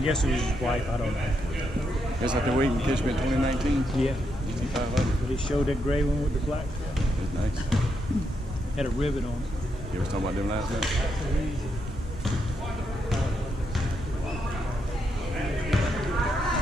I guess it was his wife, I don't know. Guess That's like the week in Kishman 2019. Yeah. GT500. But he showed that gray one with the black. It's nice. Had a ribbon on it. You was talking about them last night?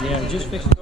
Yeah, just fixed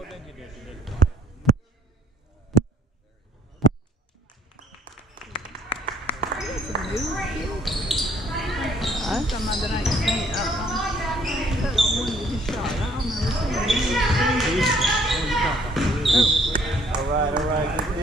right, all right. Good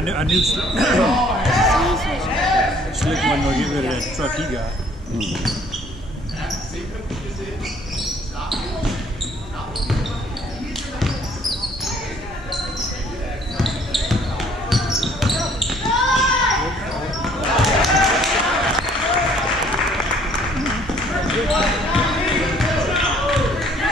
knew, I knew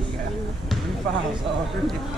Okay. Fouls already.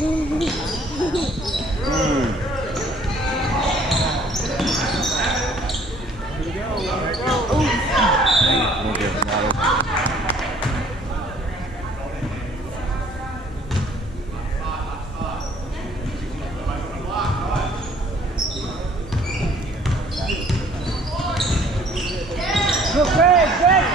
Oh hmm.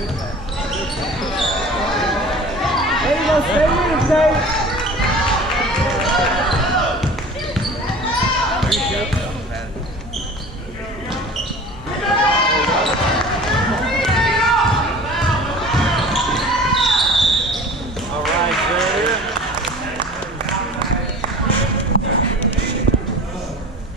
Alright, good. There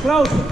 closer. There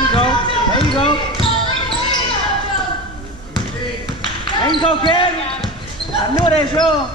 you go. There you go. There you go, Gary. I knew that's yours.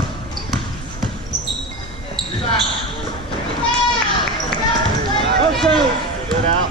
Good out.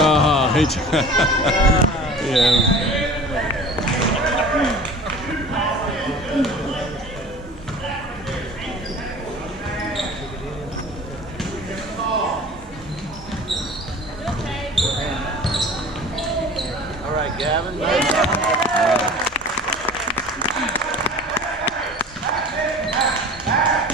Oh, he yeah.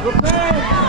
Good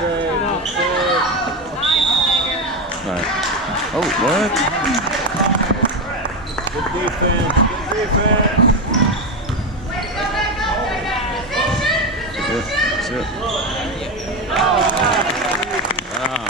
Right. Oh, what? Good defense. Good defense. That's it. That's it. Wow.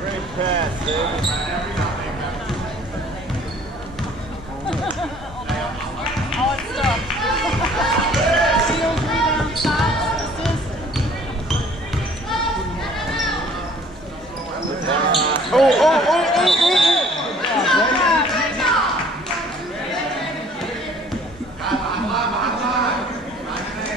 Great pass, David.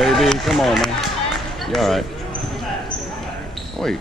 Baby. Come on, man. You all right? Wait.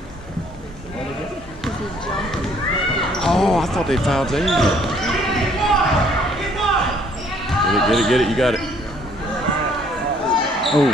Oh, I thought they fouled Xavier. Get it, get it, get it. You got it. Oh.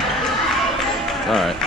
All right.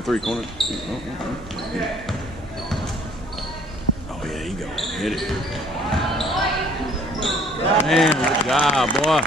Corner three, corner. Oh, oh, oh. Oh, yeah, you go. Hit it. Man, good job, boy.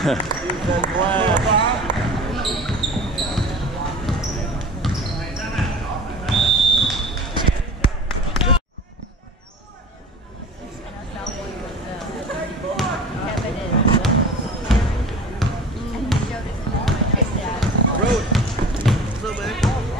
Defense last.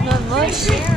Not much.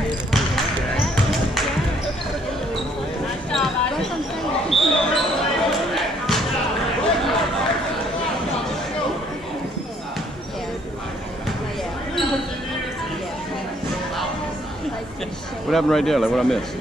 What happened right there? Like, what I missed?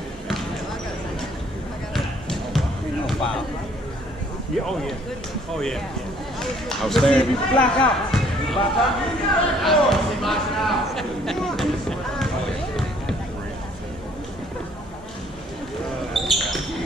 Yeah, oh yeah. Oh yeah. yeah. I was staring. Black out.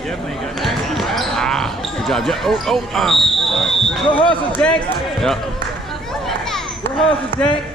Definitely got Good job, Jack. Oh, oh, ah. Good hustle, Jack. Sorry. Yeah. Good hustle, Jack.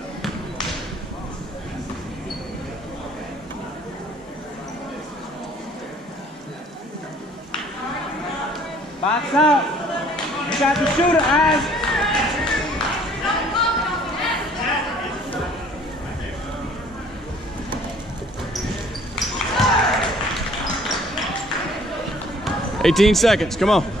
15 seconds. Come on.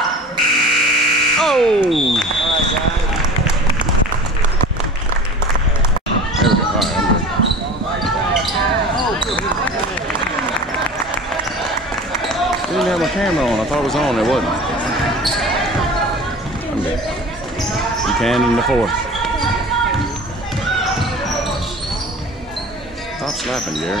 happened here.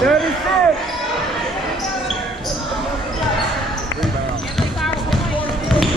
36.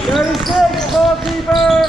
36, goalkeeper.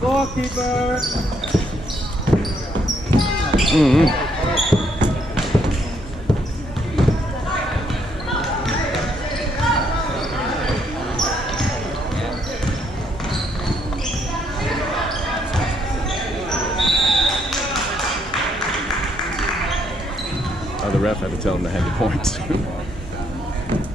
Goalkeeper. Mm -hmm.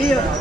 Yeah.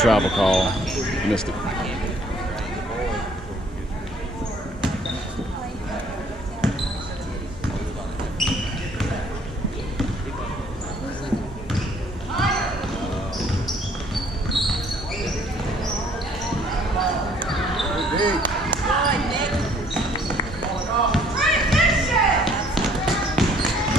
travel call. Missed it.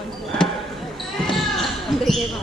one point. They gave him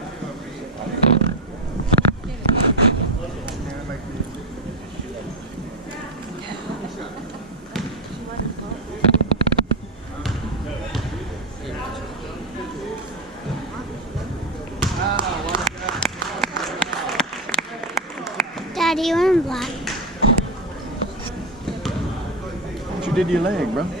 did your leg, bro?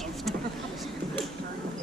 gift.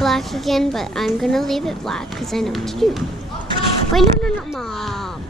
Black again, but I'm gonna leave it black because I know what to do. Wait, no, no, no, mom.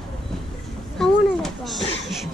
I wanted it black. Seriously?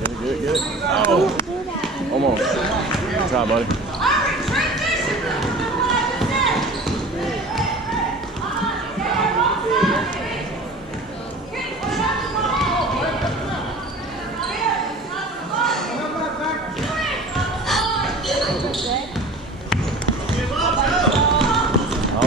Get it, get it, get it. Oh, Don't do that. almost. Good job, buddy.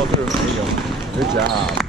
Through. There you go. Good job.